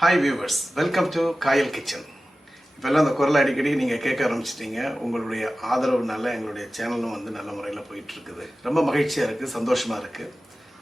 Hi viewers welcome to Kayal kitchen இப்போல்லாம் அந்த குரலை அடிக்கடி நீங்கள் கேட்க ஆரம்பிச்சிட்டீங்க. உங்களுடைய ஆதரவுனால எங்களுடைய சேனலும் வந்து நல்ல முறையில் போயிட்டுருக்குது. ரொம்ப மகிழ்ச்சியாக இருக்குது சந்தோஷமாக இருக்குது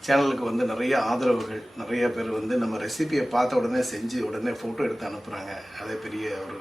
சேனலுக்கு வந்து நிறைய ஆதரவுகள் நிறைய பேர் வந்து நம்ம ரெசிபியை பார்த்த உடனே செஞ்சு உடனே ஃபோட்டோ எடுத்து அனுப்புகிறாங்க அதே பெரிய ஒரு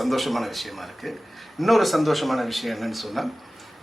சந்தோஷமான விஷயமா இருக்குது இன்னொரு சந்தோஷமான விஷயம் என்னன்னு சொன்னால்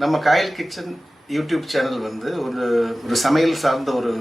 நம்ம காயல் கிச்சன் யூடியூப் சேனல் வந்து ஒரு ஒரு சமையல் சார்ந்த ஒரு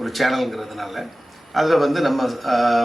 ஒரு சேனலுங்கிறதுனால அதில் வந்து நம்ம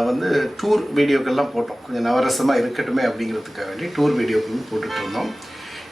வந்து டூர் வீடியோக்கள்லாம் போட்டோம். கொஞ்சம் நவரசமாக இருக்கட்டுமே அப்படிங்கிறதுக்காக வேண்டி டூர் வீடியோக்களும் போட்டுட்டு இருந்தோம்.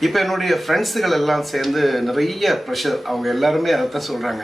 இப்போ என்னுடைய ஃப்ரெண்ட்ஸுகள் எல்லாம் சேர்ந்து நிறைய ப்ரெஷர் அவங்க எல்லாருமே அதை தான் சொல்கிறாங்க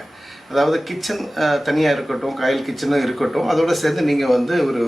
அதாவது கிச்சன் தனியாக இருக்கட்டும் காயல் கிச்சனும் இருக்கட்டும் அதோட சேர்ந்து நீங்கள் வந்து ஒரு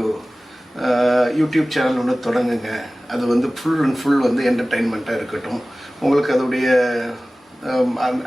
யூடியூப் சேனல் ஒன்று தொடங்குங்க. அது வந்து ஃபுல் அண்ட் ஃபுல் வந்து என்டர்டெயின்மெண்ட்டாக இருக்கட்டும். உங்களுக்கு அதோடைய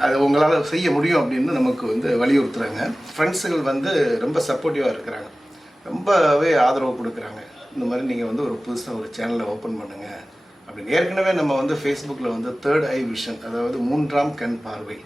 அது உங்களால் செய்ய முடியும் அப்படின்னு நமக்கு வந்து வலியுறுத்துகிறாங்க ஃப்ரெண்ட்ஸுகள் வந்து ரொம்ப சப்போர்ட்டிவாக இருக்கிறாங்க. ரொம்பவே ஆதரவு கொடுக்குறாங்க. இந்த மாதிரி நீங்கள் வந்து ஒரு புதுசாக ஒரு சேனலை ஓப்பன் பண்ணுங்கள் அப்படின்னு. ஏற்கனவே நம்ம வந்து ஃபேஸ்புக்கில் வந்து தேர்ட் ஐ விஷன் அதாவது மூன்றாம் கண் பார்வை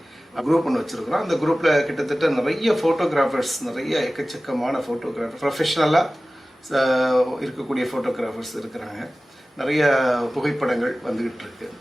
குரூப் ஒன்று வச்சுருக்கிறோம். அந்த குரூப்பில் கிட்டத்தட்ட நிறைய ஃபோட்டோகிராஃபர்ஸ் நிறைய எக்கச்சக்கமான ஃபோட்டோகிராஃபர் ப்ரொஃபஷ்னலாக இருக்கக்கூடிய ஃபோட்டோகிராஃபர்ஸ் இருக்கிறாங்க. நிறைய புகைப்படங்கள் வந்துக்கிட்டு இருக்குது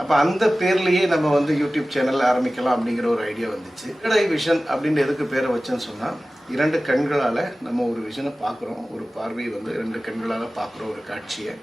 அப்போ அந்த பேர்லேயே நம்ம வந்து யூடியூப் சேனல் ஆரம்பிக்கலாம் அப்படிங்கிற ஒரு ஐடியா வந்துச்சு. கடை விஷன் அப்படின்னு எதுக்கு பேரை வச்சேன்னு சொன்னால் இரண்டு கண்களால் நம்ம ஒரு விஷனை பார்க்குறோம். ஒரு பார்வையை வந்து இரண்டு கண்களால் பார்க்குறோம் ஒரு காட்சியை.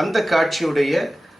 அந்த காட்சியுடைய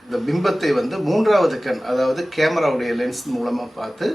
இந்த பிம்பத்தை வந்து மூன்றாவது கண் அதாவது கேமராவுடைய லென்ஸ் மூலமாக பார்த்து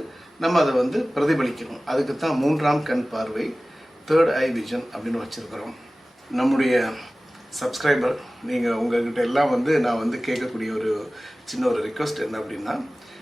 நம்ம அதை வந்து பிரதிபலிக்கணும். அதுக்கு தான் மூன்றாம் கண் பார்வை தேர்ட் ஐ விஷன் அப்படின்னு வச்சுருக்கிறோம். நம்முடைய சப்ஸ்கிரைபர் நீங்கள் உங்கள்கிட்ட எல்லாம் வந்து நான் வந்து கேட்கக்கூடிய ஒரு சின்ன ஒரு ரிக்வஸ்ட் என்ன அப்படின்னா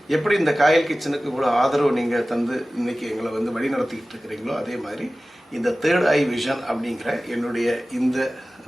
எப்படி இந்த காயல் கிச்சனுக்கு இவ்வளோ ஆதரவு நீங்கள் தந்து இன்னைக்கு எங்களை வந்து வழி நடத்திக்கிட்டு இருக்கிறீங்களோ அதே மாதிரி இந்த தேர்ட் ஐ விஷன் அப்படிங்கிற என்னுடைய இந்த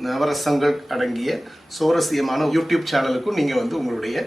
நவரசங்கள் அடங்கிய சுவாரஸ்யமான யூடியூப் சேனலுக்கும் நீங்கள் வந்து உங்களுடைய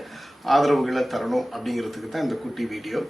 ஆதரவுகளை தரணும் அப்படிங்கிறதுக்கு தான் இந்த குட்டி வீடியோ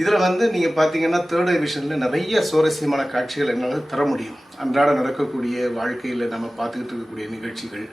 இதில் வந்து நீங்கள் பார்த்தீங்கன்னா தேர்ட் எவிஷனில் நிறைய சுவாரஸ்யமான காட்சிகள் என்னால் தர முடியும். அன்றாட நடக்கக்கூடிய வாழ்க்கையில் நம்ம பார்த்துக்கிட்டு இருக்கக்கூடிய நிகழ்ச்சிகள்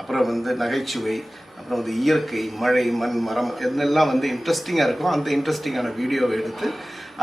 அப்புறம் வந்து நகைச்சுவை அப்புறம் வந்து இயற்கை மழை மண் மரம் இதெல்லாம் வந்து இன்ட்ரெஸ்டிங்காக இருக்கும் அந்த இன்ட்ரெஸ்டிங்கான வீடியோவை எடுத்து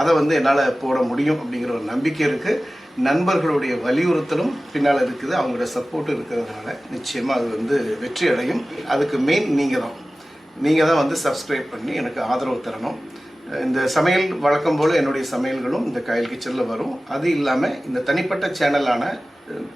அதை வந்து என்னால் போட முடியும் அப்படிங்கிற ஒரு நம்பிக்கை இருக்குது நண்பர்களுடைய வலியுறுத்தலும் பின்னால் இருக்குது. அவங்களோட சப்போர்ட்டும் இருக்கிறதுனால நிச்சயமாக அது வந்து வெற்றி அடையும் அதுக்கு மெயின் நீங்கள் தான் நீங்கள் தான் வந்து சப்ஸ்கிரைப் பண்ணி எனக்கு ஆதரவு தரணும். இந்த சமையல் வழக்கம் போல் என்னுடைய சமையல்களும் இந்த கயல் கிச்சனில் வரும். அது இல்லாமல் இந்த தனிப்பட்ட சேனலான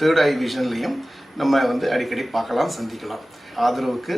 தேர்ட் ஐ விஷன்லேயும் நம்ம வந்து அடிக்கடி பார்க்கலாம் சந்திக்கலாம். ஆதரவுக்கு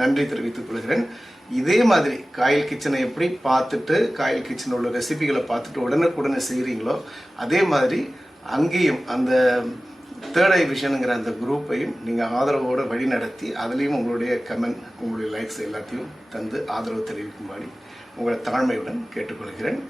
நன்றி தெரிவித்துக் கொள்கிறேன். இதே மாதிரி காயல் கிச்சனை எப்படி பார்த்துட்டு காயல் கிச்சனில் உள்ள ரெசிபிகளை பார்த்துட்டு உடனுக்குடனே செய்கிறீங்களோ அதே மாதிரி அங்கேயும் அந்த தேர்ட் ஐ விஷனுங்கிற அந்த குரூப்பையும் நீங்கள் ஆதரவோடு வழி நடத்தி அதுலேயும் உங்களுடைய கமெண்ட் உங்களுடைய லைக்ஸ் எல்லாத்தையும் தந்து ஆதரவு தெரிவிக்கும்படி உங்களை தாழ்மையுடன் கேட்டுக்கொள்கிறேன்.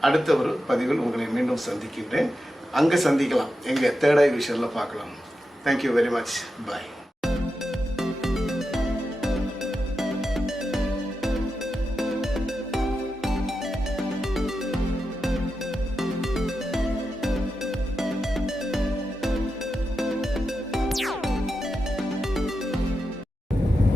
அடுத்த ஒரு பதிவில் உங்களை மீண்டும் சந்திக்கின்றேன். அங்கே சந்திக்கலாம். எங்கள் தேர்ட் ஐ விஷனில் பார்க்கலாம். தேங்க்யூ வெரி மச் பாய்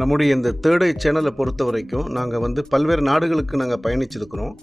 நம்முடைய இந்த தேர்டை சேனலை பொறுத்த வரைக்கும் நாங்கள் வந்து பல்வேறு நாடுகளுக்கு நாங்கள் பயணிச்சிருக்கிறோம்.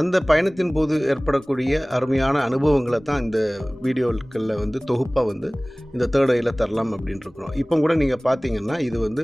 அந்த பயணத்தின் போது ஏற்படக்கூடிய அருமையான அனுபவங்களை தான் இந்த வீடியோக்களில் வந்து தொகுப்பாக வந்து இந்த தேர்டையில் தரலாம் அப்படின்ட்டுருக்குறோம் இருக்கிறோம் இப்போ கூட நீங்கள் பார்த்தீங்கன்னா இது வந்து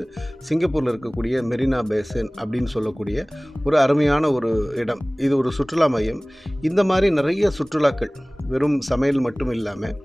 சிங்கப்பூரில் இருக்கக்கூடிய மெரினா பேசன் அப்படின்னு சொல்லக்கூடிய ஒரு அருமையான ஒரு இடம். இது ஒரு சுற்றுலா மையம். இந்த மாதிரி நிறைய சுற்றுலாக்கள் வெறும் சமையல் மட்டும் இல்லாமல்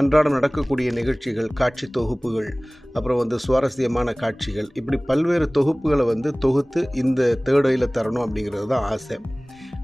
அன்றாடம் நடக்கக்கூடிய நிகழ்ச்சிகள் காட்சி தொகுப்புகள் அப்புறம் வந்து சுவாரஸ்யமான காட்சிகள். இப்படி பல்வேறு தொகுப்புகளை வந்து தொகுத்து இந்த தேர்டையில் தரணும் அப்படிங்கிறது தான் ஆசை.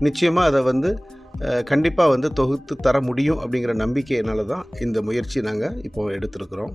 நிச்சயமாக அதை வந்து கண்டிப்பாக வந்து தொகுத்து தர முடியும் அப்படிங்கிற நம்பிக்கையினால தான் இந்த முயற்சி நாங்கள் இப்போ எடுத்திருக்கிறோம்.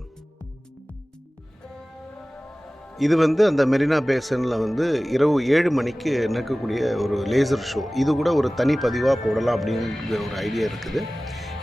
இது வந்து அந்த மெரினா பேசனில் வந்து இரவு ஏழு மணிக்கு நடக்கக்கூடிய ஒரு லேசர் ஷோ. இது கூட ஒரு தனி பதிவாக போடலாம் அப்படிங்கிற ஒரு ஐடியா இருக்குது.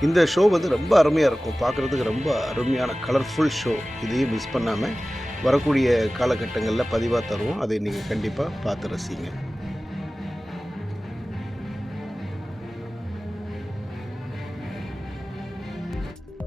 இந்த ஷோ வந்து ரொம்ப அருமையாக இருக்கும். பார்க்குறதுக்கு ரொம்ப அருமையான கலர்ஃபுல் ஷோ இதையும் மிஸ் பண்ணாமல் வரக்கூடிய காலகட்டங்களில் பதிவாக தருவோம். அதை நீங்கள் கண்டிப்பாக பார்த்து ரசிங்க.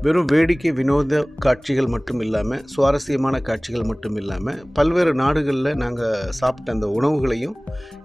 வெறும் வேடிக்கை வினோத காட்சிகள் மட்டும் இல்லாமல் சுவாரஸ்யமான காட்சிகள் மட்டும் இல்லாமல் பல்வேறு நாடுகளில் நாங்கள் சாப்பிட்ட அந்த உணவுகளையும்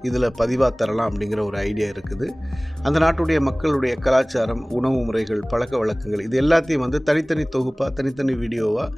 இதில் பதிவாக தரலாம் அப்படிங்கிற ஒரு ஐடியா இருக்குது. அந்த நாட்டுடைய மக்களுடைய கலாச்சாரம் உணவு முறைகள் பழக்க வழக்கங்கள் இது எல்லாத்தையும் வந்து தனித்தனி தொகுப்பாக தனித்தனி வீடியோவாக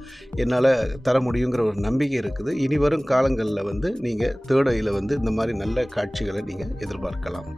என்னால் தர முடியுங்கிற ஒரு நம்பிக்கை இருக்குது. இனி வரும் காலங்களில் வந்து நீங்கள் தேர்டையில் வந்து இந்த மாதிரி நல்ல காட்சிகளை நீங்கள் எதிர்பார்க்கலாம்.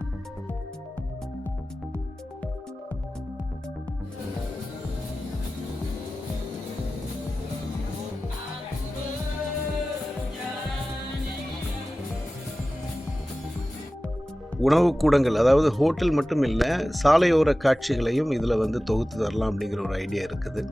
உணவு கூடங்கள் அதாவது ஹோட்டல் மட்டும் இல்லை சாலையோர காட்சிகளையும் இதில் வந்து தொகுத்து தரலாம் அப்படிங்கிற ஒரு ஐடியா இருக்குது.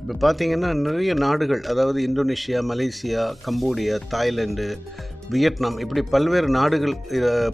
இப்போ பார்த்தீங்கன்னா நிறைய நாடுகள் அதாவது Indonesia Malaysia Cambodia Thailand Vietnam. இப்படி பல்வேறு நாடுகள்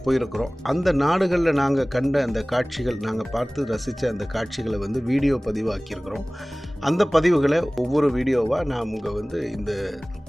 போயிருக்கிறோம். அந்த நாடுகளில் நாங்கள் கண்ட அந்த காட்சிகள் நாங்கள் பார்த்து ரசித்த அந்த காட்சிகளை வந்து வீடியோ பதிவாக்கியிருக்கிறோம். அந்த பதிவுகளை ஒவ்வொரு வீடியோவாக நாம் உங்கள் வந்து இந்த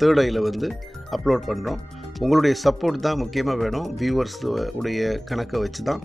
தேர்ட் ஐயில் வந்து அப்லோட் பண்ணுறோம் உங்களுடைய சப்போர்ட் தான் முக்கியமாக வேணும். வியூவர்ஸ் உடைய கணக்கை வச்சு தான்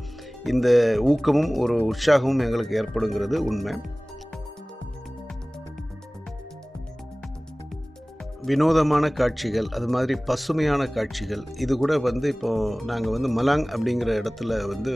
இந்த ஊக்கமும் ஒரு உற்சாகமும் எங்களுக்கு ஏற்படுங்கிறது உண்மை. வினோதமான காட்சிகள் அது மாதிரி பசுமையான காட்சிகள் இது கூட வந்து இப்போது நாங்கள் வந்து மலாங் அப்படிங்கிற இடத்துல வந்து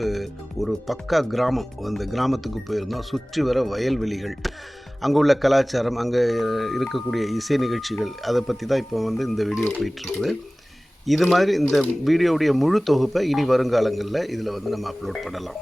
ஒரு பக்கா கிராமம் அந்த கிராமத்துக்கு போயிருந்தோம். சுற்றி வர வயல்வெளிகள் அங்கே உள்ள கலாச்சாரம் அங்கே இருக்கக்கூடிய இசை நிகழ்ச்சிகள் அதை பற்றி தான் இப்போ வந்து இந்த வீடியோ போயிட்டுருக்குது. இது மாதிரி இந்த வீடியோவுடைய முழு தொகுப்பை இனி வருங்காலங்களில் இதில் வந்து நம்ம அப்லோட் பண்ணலாம்.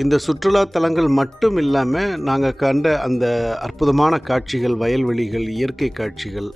இந்த சுற்றுலா தலங்கள் மட்டும் இல்லாமல் நாங்கள் கண்ட அந்த அற்புதமான காட்சிகள் வயல்வெளிகள் இயற்கை காட்சிகள்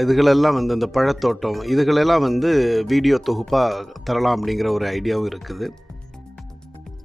இதுகளெல்லாம் வந்து இந்த பழத்தோட்டம் இதுகளெல்லாம் வந்து வீடியோ தொகுப்பாக தரலாம் அப்படிங்கிற ஒரு ஐடியாவும் இருக்குது.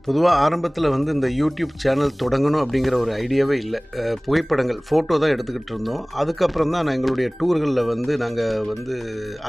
பொதுவாக ஆரம்பத்தில் வந்து இந்த யூடியூப் சேனல் தொடங்கணும் அப்படிங்கிற ஒரு ஐடியாவே இல்லை. புகைப்படங்கள் ஃபோட்டோ தான் எடுத்துக்கிட்டு இருந்தோம். அதுக்கப்புறம் தான் நான் எங்களுடைய டூர்களில் வந்து நாங்கள் வந்து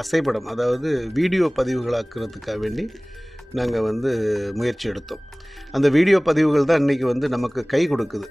அசைப்படம் அதாவது வீடியோ பதிவுகளாக்குறதுக்காக வேண்டி நாங்கள் வந்து முயற்சி எடுத்தோம். அந்த வீடியோ பதிவுகள் தான் இன்றைக்கி வந்து நமக்கு கை கொடுக்குது.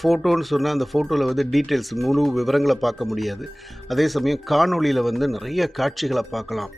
ஃபோட்டோன்னு சொன்னால் அந்த ஃபோட்டோவில் வந்து டீட்டெயில்ஸ் முழு விவரங்களை பார்க்க முடியாது. அதே சமயம் காணொளியில் வந்து நிறைய காட்சிகளை பார்க்கலாம்.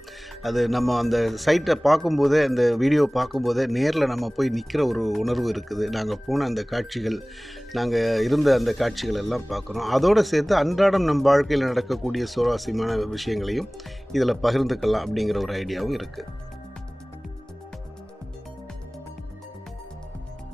அது நம்ம அந்த சைட்டை பார்க்கும்போதே அந்த வீடியோ பார்க்கும்போதே நேரில் நம்ம போய் நிற்கிற ஒரு உணர்வு இருக்குது. நாங்கள் போன அந்த காட்சிகள் நாங்கள் இருந்த அந்த காட்சிகள் எல்லாம் பார்க்குறோம். அதோடு சேர்த்து அன்றாடம் நம் வாழ்க்கையில் நடக்கக்கூடிய சுவாரஸ்யமான விஷயங்களையும் இதில் பகிர்ந்துக்கலாம் அப்படிங்கிற ஒரு ஐடியாவும் இருக்குது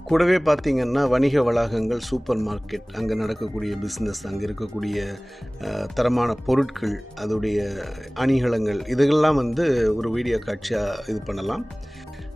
கூடவே பார்த்திங்கன்னா வணிக வளாகங்கள் சூப்பர் மார்க்கெட் அங்கே நடக்கக்கூடிய பிஸ்னஸ் அங்கே இருக்கக்கூடிய தரமான பொருட்கள் அதோடைய அணிகலங்கள் இதுகள்லாம் வந்து ஒரு வீடியோ காட்சியாக இது பண்ணலாம்.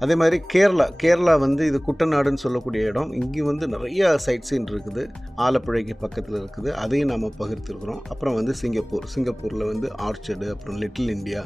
அதே மாதிரி கேரளா கேரளா வந்து இது குட்டநாடுன்னு சொல்லக்கூடிய இடம். இங்கே வந்து நிறைய சைட் சீன் இருக்குது. ஆலப்புழைக்கு பக்கத்தில் இருக்குது. அதையும் நாம் பகிர்ந்துருக்கிறோம். அப்புறம் வந்து சிங்கப்பூர். சிங்கப்பூரில் வந்து ஆர்ச்சர்டு அப்புறம் லிட்டில் இந்தியா.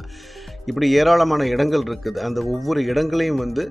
இப்படி ஏராளமான இடங்கள் இருக்குது. அந்த ஒவ்வொரு இடங்களையும் வந்து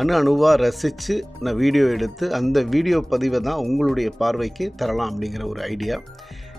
அணு அணுவாக ரசித்து நான் வீடியோ எடுத்து அந்த வீடியோ பதிவை தான் உங்களுடைய பார்வைக்கு தரலாம் அப்படிங்கிற ஒரு ஐடியா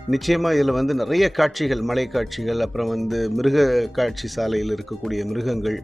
நிச்சயமாக இதில் வந்து நிறைய காட்சிகள் மலை காட்சிகள் அப்புறம் வந்து மிருக காட்சி சாலையில் இருக்கக்கூடிய மிருகங்கள்.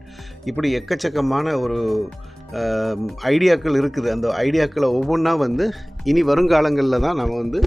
இப்படி எக்கச்சக்கமான ஒரு ஐடியாக்கள் இருக்குது. அந்த ஐடியாக்களை ஒவ்வொன்றா வந்து இனி வருங்காலங்களில் தான் நம்ம வந்து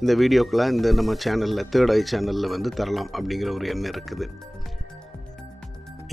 இந்த வீடியோக்கெலாம் இந்த நம்ம சேனலில் தேர்ட் ஐ சேனலில் வந்து தரலாம் அப்படிங்கிற ஒரு எண்ணம் இருக்குது.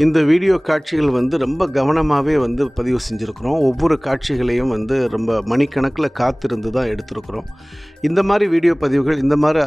இந்த வீடியோ காட்சிகள் வந்து ரொம்ப கவனமாகவே வந்து பதிவு செஞ்சுருக்குறோம். ஒவ்வொரு காட்சிகளையும் வந்து ரொம்ப மணிக்கணக்கில் காத்திருந்து தான் எடுத்திருக்கிறோம். இந்த மாதிரி வீடியோ பதிவுகள் இந்த மாதிரி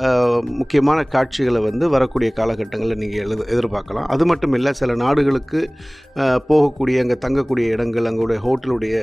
முக்கியமான காட்சிகளை வந்து வரக்கூடிய காலகட்டங்களில் நீங்கள் எழுத எதிர்பார்க்கலாம். அது மட்டும் இல்லை சில நாடுகளுக்கு போகக்கூடிய அங்கே தங்கக்கூடிய இடங்கள் அங்களுடைய ஹோட்டலுடைய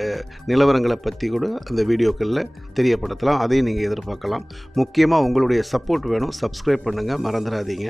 நிலவரங்களை பற்றி கூட அந்த வீடியோக்களில் தெரியப்படுத்தலாம். அதையும் நீங்கள் எதிர்பார்க்கலாம். முக்கியமாக உங்களுடைய சப்போர்ட் வேணும். சப்ஸ்கிரைப் பண்ணுங்கள் மறந்துடாதீங்க.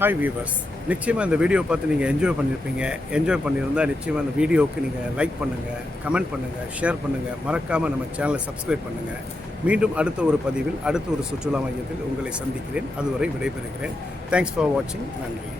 ஹாய் வியூவர்ஸ் நிச்சயமாக இந்த வீடியோ பார்த்து நீங்கள் என்ஜாய் பண்ணியிருப்பீங்க என்ஜாய் பண்ணியிருந்தால் நிச்சயமாக இந்த வீடியோவுக்கு நீங்கள் லைக் பண்ணுங்கள் கமெண்ட் பண்ணுங்கள் ஷேர் பண்ணுங்கள் மறக்காமல் நம்ம சேனலை சப்ஸ்கிரைப் பண்ணுங்கள் மீண்டும் அடுத்த ஒரு பதிவில் அடுத்த ஒரு சுற்றுலா மையத்தில் உங்களை சந்திக்கிறேன். அதுவரை விடைபெறுகிறேன். தேங்க்ஸ் ஃபார் வாட்சிங் நன்றி.